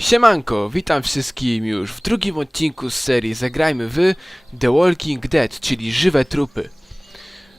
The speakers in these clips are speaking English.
Siemanko, witam wszystkim już w drugim odcinku z serii Zagrajmy w The Walking Dead, czyli żywe trupy.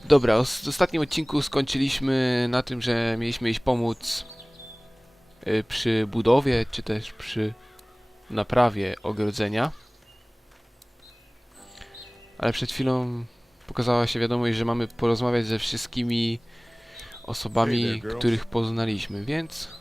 Dobra, w ostatnim odcinku skończyliśmy na tym, że mieliśmy iść pomóc y, przy budowie, czy też przy naprawie ogrodzenia. Ale przed chwilą pokazała się wiadomość, że mamy porozmawiać ze wszystkimi osobami, których poznaliśmy, więc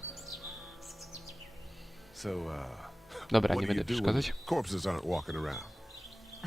So, uh, dobra, what nie do you będę do when przeszkadzać. corpses aren't walking around?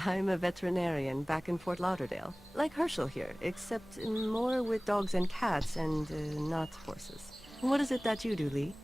I'm a veterinarian back in Fort Lauderdale, like Herschel here, except more with dogs and cats and uh, not horses. What is it that you do, Lee?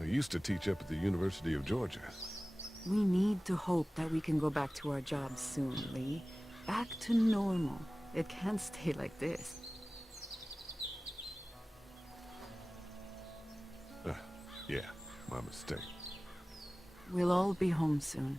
I used to teach up at the University of Georgia. We need to hope that we can go back to our jobs soon, Lee. Back to normal. It can't stay like this. Yeah, my mistake. We'll all be home soon.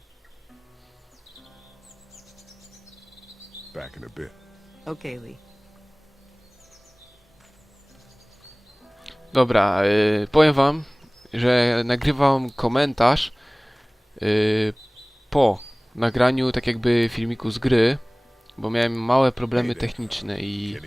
Back in a bit. Okay, Lee. Dobra, y, powiem wam, że nagrywam komentarz y, po nagraniu tak jakby filmiku z gry, bo miałem małe problemy techniczne i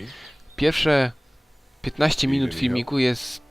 pierwsze 15 Need minut filmiku jest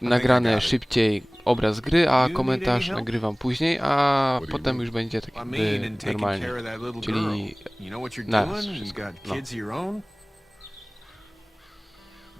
nagrane got it. szybciej obraz gry, a You need komentarz any help? nagrywam później, a What do you potem mean? już będzie tak I jakby mean, and taking normalnie. care of that little girl. Czyli You know what you're naraz doing? You wszystko. got No. kids of your own?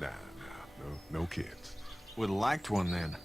Nah, nah, no, no kids. Would have liked one then.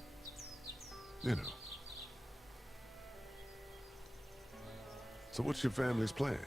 You know. So what's your family's plan?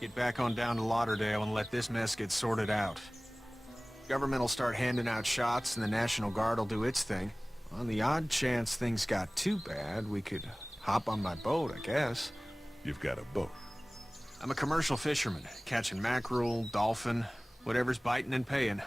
Get back on down to Lauderdale and let this mess get sorted out. Government will start handing out shots and the National Guard will do its thing. On the odd chance things got too bad, we could hop on my boat, I guess. You've got a boat. I'm a commercial fisherman, catching mackerel, dolphin, whatever's biting and paying.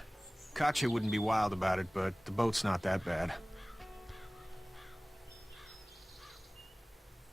Katya wouldn't be wild about it, but the boat's not that bad.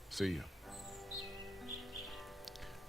See you.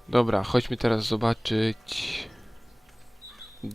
Dobra, chodźmy teraz zobaczyć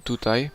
tutaj.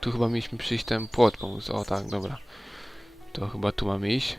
Tu chyba mieliśmy przyjść ten płot pomóc. O tak, dobra. To chyba tu mamy iść.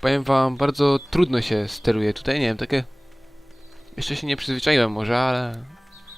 Powiem wam, bardzo trudno się steruje tutaj, nie wiem, takie... Jeszcze się nie przyzwyczaiłem może, ale...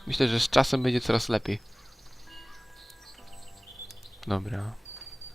Myślę, że z czasem będzie coraz lepiej. Dobra.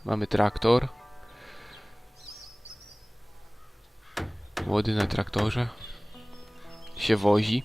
Mamy traktor. Młody na traktorze. Się wozi.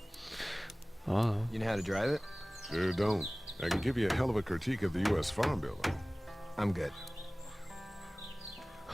O, You know how to drive it? Sure don't. I can give you a hell of a critique of the U.S. Farm Bill, though. I'm good.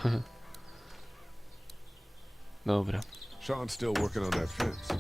dobra. Sean's still working on that fence.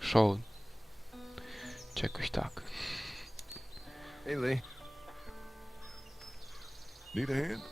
Show. Czy jakoś tak. Hey, Lee. Need a hand?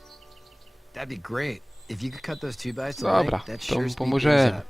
That'd be great. If you could cut those two bys to Dobra, length, that to sure mu speed things pomożemy. up.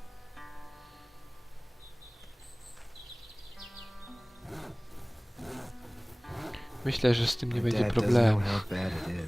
Myślę, że z tym nie będzie problemu.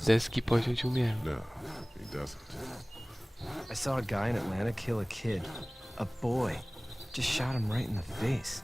Deski pociąć umiem. No, he doesn't. I saw a guy in Atlanta kill a kid. A boy. Just shot him right in the face.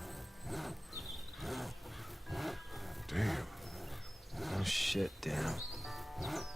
Damn. Oh shit, damn.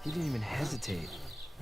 He didn't even hesitate.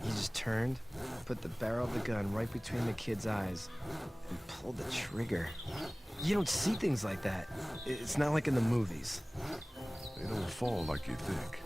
He just turned, put the barrel of the gun right between the kid's eyes, and pulled the trigger. You don't see things like that. It's not like in the movies. They don't fall like you think.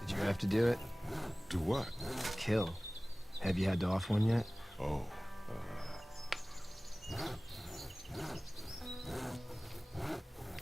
Did you have to do it? Do what? Kill. Have you had to off one yet? Oh, uh...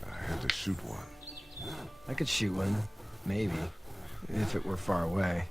I had to shoot one. I could shoot one, maybe, if it were far away.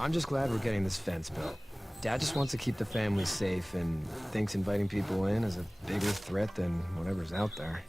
I'm just glad we're getting this fence built. Dad just wants to keep the family safe and thinks inviting people in is a bigger threat than whatever's out there.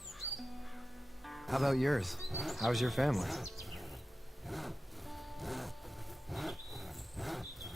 How about yours? How's your family?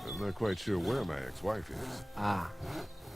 I'm not quite sure where my ex-wife is. Ah.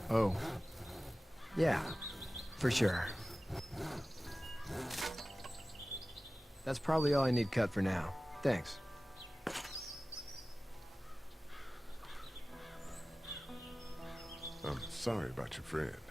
Oh. Yeah, for sure. That's probably all I need cut for now. Thanks. I'm sorry about your friend.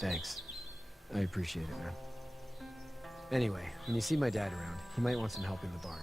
Thanks. I appreciate it, man. Anyway, when you see my dad around, he might want some help in the barn.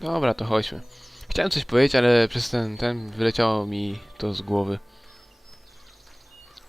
Dobra, to chodźmy. Chciałem coś powiedzieć, ale przez ten, ten wyleciało mi to z głowy.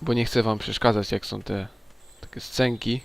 Bo nie chcę wam przeszkadzać, jak są te takie scenki.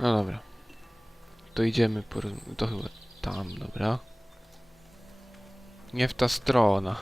No dobra. To idziemy po... To chyba tam, dobra. Nie w ta strona.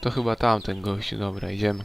To chyba tamten gościu, dobra, idziemy.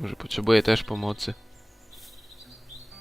Może potrzebuje też pomocy.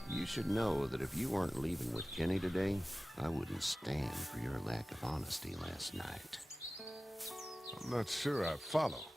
You should know that if you weren't leaving with Kenny today, I wouldn't stand for your lack of honesty last night. I'm not sure I follow.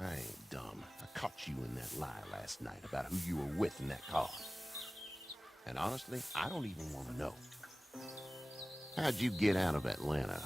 I ain't dumb. I caught you in that lie last night about who you were with in that car. And honestly, I don't even want to know. How'd you get out of Atlanta?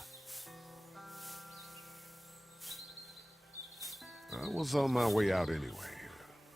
I was on my way out anyway.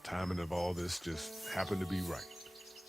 Timing of all this just happened to be right.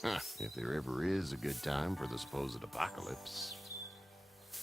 Huh, if there ever is a good time for the supposed apocalypse.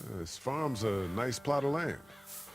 Uh, This farm's a nice plot of land.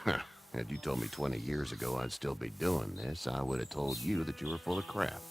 Huh, Had you told me 20 years ago I'd still be doing this, I would have told you that you were full of crap.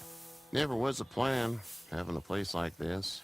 Never was a plan, having a place like this.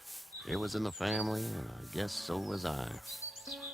It was in the family, and I guess so was I.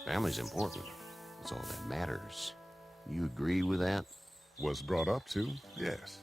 Family's important. It's all that matters. You agree with that? Was brought up to, yes.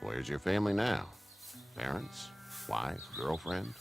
Where's your family now? Parents? Wife? Girlfriend?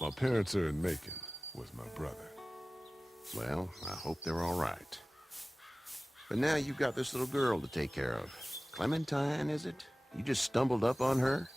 My parents are in Macon with my brother. Well, I hope they're all right. But now you've got this little girl to take care of. Clementine, is it? You just stumbled up on her?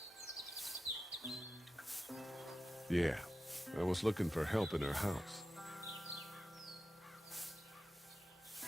Yeah, I was looking for help in her house.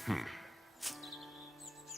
Hmm.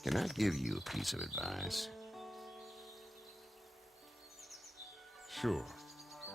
Can I give you a piece of advice? Sure.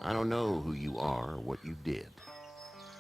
I don't know who you are or what you did,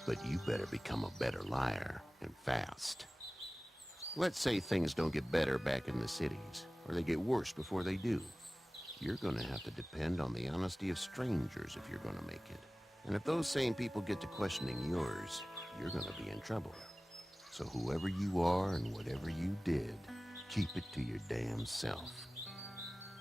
but you better become a better liar, and fast. Let's say things don't get better back in the cities, or they get worse before they do. You're gonna have to depend on the honesty of strangers if you're gonna make it. And if those same people get to questioning yours, you're gonna be in trouble. So whoever you are and whatever you did, keep it to your damn self.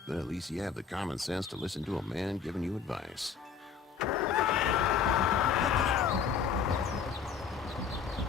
But at least you have the common sense to listen to a man giving you advice.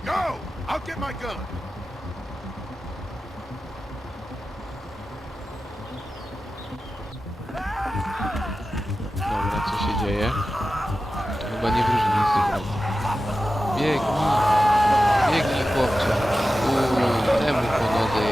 Go! I'll get my gun! Dobra, co się dzieje? To chyba nie wróży nic dobrego. Biegnij! Biegnij, chłopcze! Uuu, temu po nodze.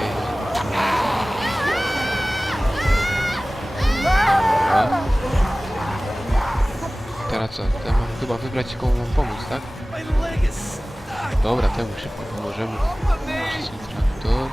Teraz co? Teraz mam chyba wybrać komu mam pomóc, tak? Dobra, temu szybko pomożemy. Wszystkim traktor.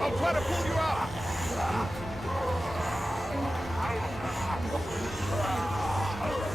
I'll try to pull you out!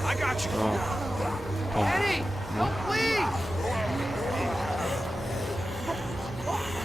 I got you. Pomóż. No.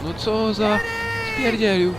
No co za... Spierdzielił.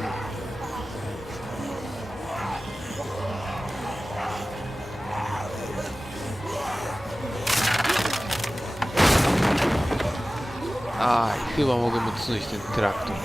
Chyba mogę odsunąć ten traktor.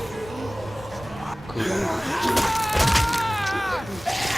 Kurde.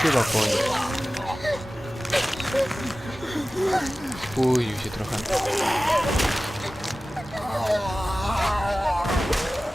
Chyba po nim. Spóźnił się trochę.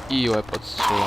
I łeb odstrzelony.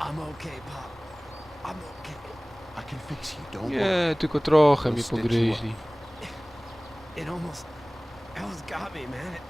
I'm okay, Pop. I'm okay. I can fix you, don't worry. Nie, tylko trochę mnie Stitch you pogryźli. It almost, almost got me, man.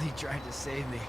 Lee tried to save me.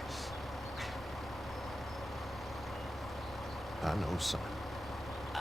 I know, son. I,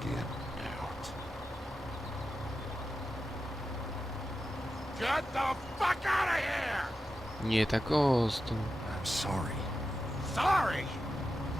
Get out. Get the fuck out of here! Nie tak ostro. I'm sorry. Sorry!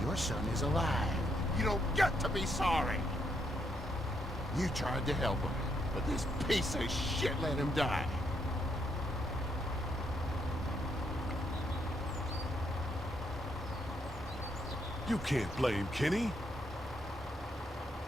Your son is alive. You don't get to be sorry. You tried to help him, but this piece of shit let him die. You can't blame Kenny.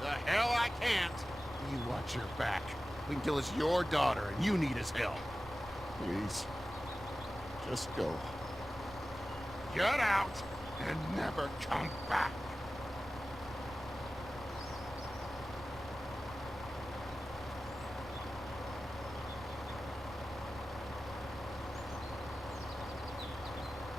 The hell I can't. You watch your back. We can kill us your daughter, and you need his help. Please. Just go. Get out and never come back.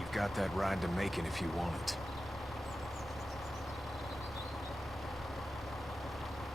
You've got that ride to Macon if you want it.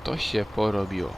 To się porobiło.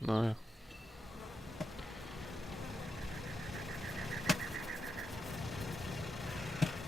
No.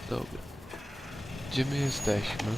Dobra. Gdzie my jesteśmy?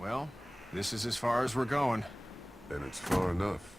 Well, this is as far as we're going. And it's far enough.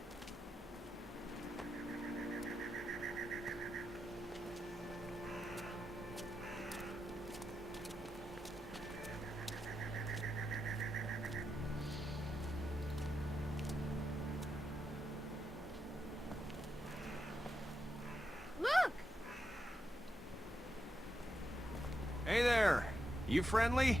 You friendly?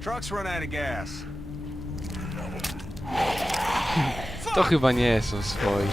Truck's run out of gas. To chyba nie są swoi.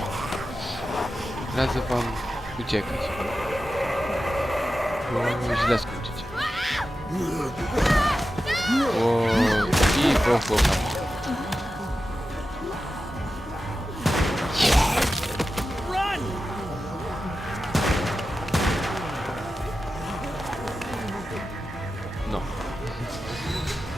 Radzę wam uciekać. Bo źle skończycie. O, i pochło. No.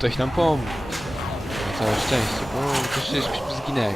Ktoś nam pomógł. Na całe szczęście, zginęli.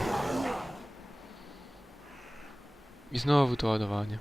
I znowu to ładowanie.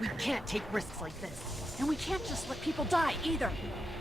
We can't take risks like this. And we can't just let people die either.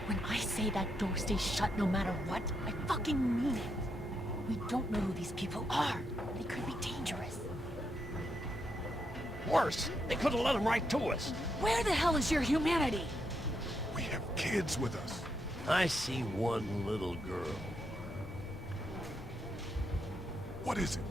When I say that door stays shut no matter what, I fucking mean it. We don't know who these people are. They could be dangerous. Worse, they could have let him right to us. Where the hell is your humanity? We have kids with us. I see one little girl. What is it?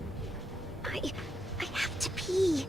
I... I have to pee.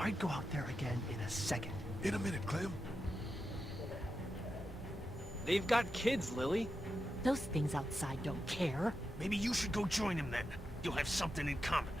I'd go out there again in a second. In a minute, Clem. They've got kids, Lily. Those things outside don't care. Maybe you should go join them then. You'll have something in common.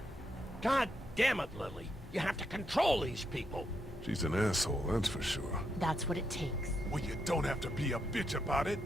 God damn it, Lily. You have to control these people. She's an asshole, that's for sure. That's what it takes. Well, you don't have to be a bitch about it.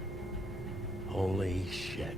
Holy shit.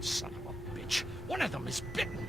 Son of a bitch. One of them is bitten.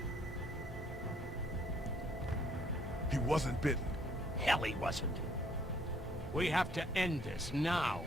He wasn't bitten. Hell, he wasn't. We have to end this now.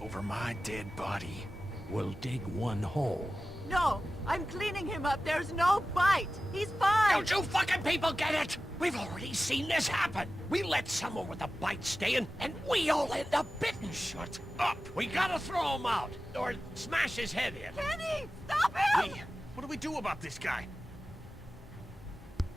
Over my dead body. We'll dig one hole. No! I'm cleaning him up. There's no bite. He's fine. Don't you fucking people get it? We've already seen this happen. We let someone with a bite stay in, and we all end up bitten. Shut up. We gotta throw him out, or smash his head in. Kenny! Stop him! Hey, what do we do about this guy?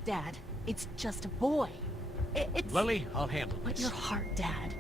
Dad, it's just a boy. I- it's... Lily, I'll handle it. But this. your heart, Dad.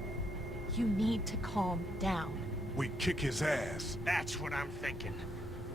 You need to calm down. We kick his ass. That's what I'm thinking.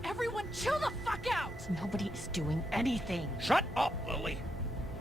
Everyone chill the fuck out! Nobody is doing anything. Shut up, Lily.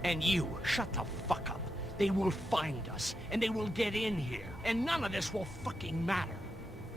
And you, shut the fuck up. They will find us, and they will get in here, and none of this will fucking matter.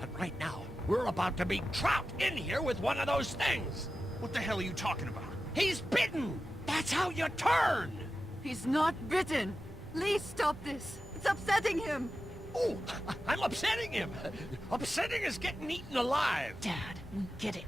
But right now, we're about to be trapped in here with one of those things. What the hell are you talking about? He's bitten! That's how you turn! He's not bitten. Lee, stop this. It's upsetting him. Oh, I'm upsetting him. Upsetting is getting eaten alive. Dad, we get it.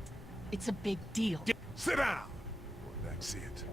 It's a big deal. Sit down. Well, that's it.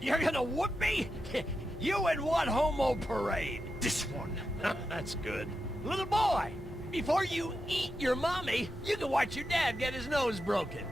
You're gonna whoop me? You in what homo parade? This one. That's good. Little boy, before you eat your mommy, you can watch your dad get his nose broken.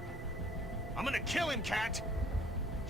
I'm gonna kill him, Cat.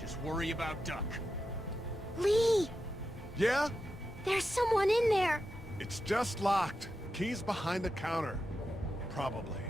Just worry about Duck. Lee, Yeah? there's someone in there. It's just locked. Key's behind the counter. Probably.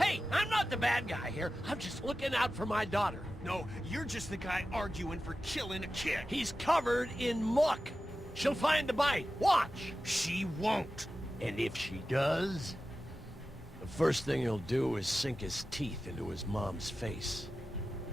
Hey, I'm not the bad guy here. I'm just looking out for my daughter. No, you're just the guy arguing for killing a kid. He's covered in muck. She'll find the bite. Watch. She won't. And if she does, the first thing he'll do is sink his teeth into his mom's face.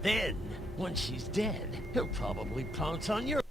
Then, once she's dead, he'll probably pounce on your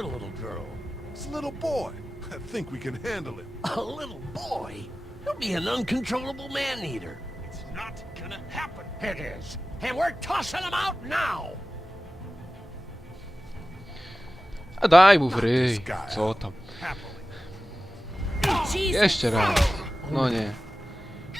little girl. It's a little boy. I think we can handle it. A little boy? He'll be an uncontrollable man-eater. It's not gonna happen. It is. And we're tossing him out now. A daj mu w ryj. Co tam? Jeszcze raz. No nie.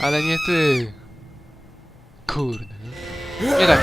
Ale nie ty. Kurde. Nie tak.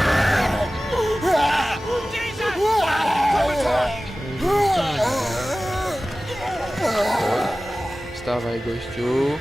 Wstawaj gościu.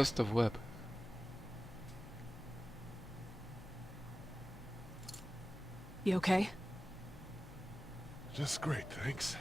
Prosto w łeb. You okay? Just great, thanks.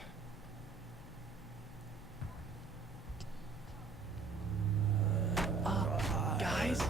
Guys?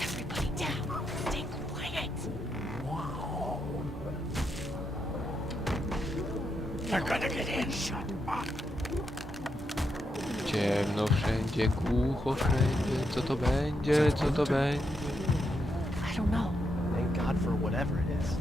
Everybody down. Stay quiet. They're gonna get in. Shut up. Ciemno wszędzie, głucho wszędzie. Co to będzie? Co to będzie? I don't know. Thank God for whatever it is.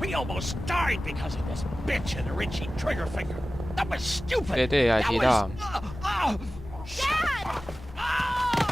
We almost died because of this bitch and her itchy trigger finger. That was stupid. Ty, ty, ja ci dam. Ah, ah.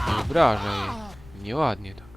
Nie obrażaj jej. Nieładnie tak.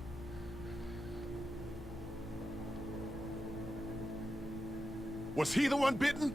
Was he the one bitten?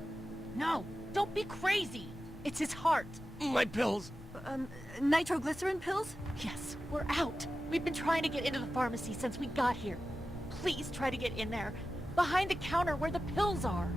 No, don't be crazy. It's his heart. My pills. Um, nitroglycerin pills? Yes, we're out. We've been trying to get into the pharmacy since we got here. Please try to get in there. Behind the counter where the pills are.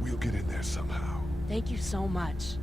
We'll get in there somehow. Thank you so much.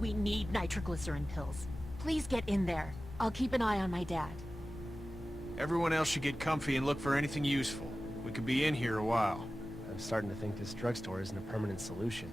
We need nitroglycerin pills. Please get in there. I'll keep an eye on my dad. Everyone else should get comfy and look for anything useful. We could be in here a while. I'm starting to think this drugstore isn't a permanent solution.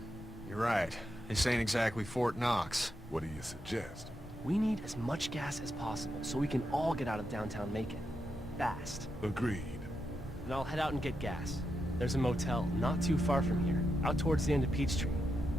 You're right. This ain't exactly Fort Knox. What do you suggest? We need as much gas as possible so we can all get out of downtown Macon. Fast. Agreed. And I'll head out and get gas. There's a motel not too far from here, out towards the end of Peachtree.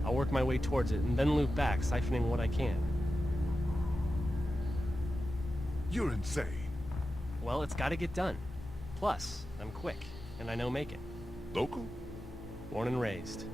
I'll work my way towards it and then loop back, siphoning what I can. You're insane. Well, it's gotta get done. Plus, I'm quick, and I know make it. Local? Born and raised.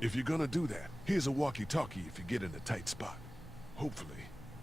If you're gonna do that, here's a walkie-talkie if you get in a tight spot. Hopefully,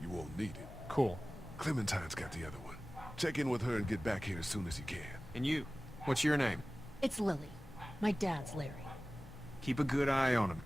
you won't need it. Cool. Clementine's got the other one. Check in with her and get back here as soon as you can. And you, what's your name? It's Lily. My dad's Larry. Keep a good eye on him.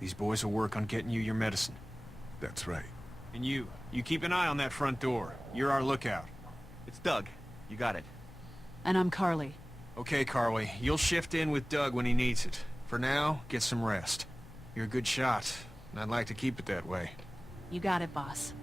These boys will work on getting you your medicine. That's right. And you, you keep an eye on that front door. You're our lookout. It's Doug. You got it. And I'm Carly. Okay, Carly, you'll shift in with Doug when he needs it. For now, get some rest. You're a good shot, and I'd like to keep it that way. You got it, boss.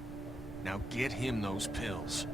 Now get him those pills.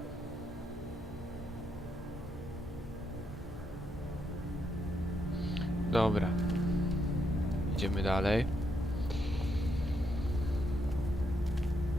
Dobra. Idziemy dalej.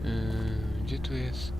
Yy, gdzie tu jest?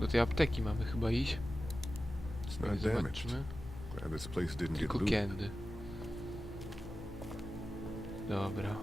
Do tej apteki mamy chyba iść. It's No i not damaged. zobaczmy. Glad this place didn't get Tylko looted. kiedy. Dobra.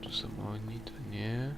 Tu są oni, to nie.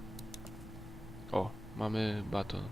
O, mamy baton.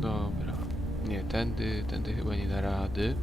Dobra. tędy, tędy chyba nie da rady.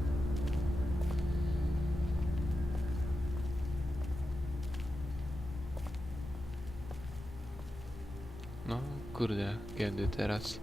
Kurde, kiedy teraz?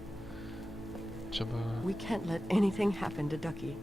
Trzeba... We can't let anything happen to Ducky.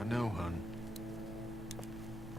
I know, hun.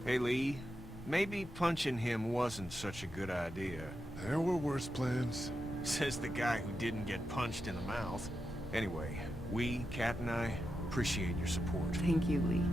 Hey, Lee. Maybe punching him wasn't such a good idea. There were worse plans. Says the guy who didn't get punched in the mouth. Anyway, we, Kat and I, appreciate your support. Thank you, Lee.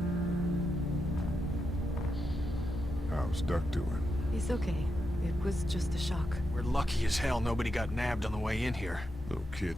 How's Duck doing? He's okay. It was just a shock. We're lucky as hell nobody got nabbed on the way in here. No kidding.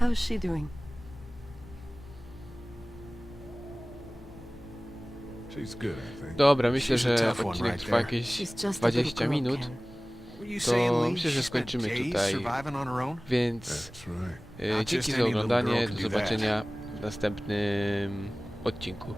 How's she doing? She's good, I think. Dobra, myślę, She's a że tough one odcinek right trwa there. jakieś She's just a little 20 girl, minut, Ken. Were you To saying, Lee, myślę, że she spent skończymy days tutaj. surviving on her own? więc That's right. e, Not dzięki just za any little oglądanie, girl do can do that. zobaczenia w następnym odcinku.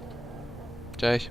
Cześć!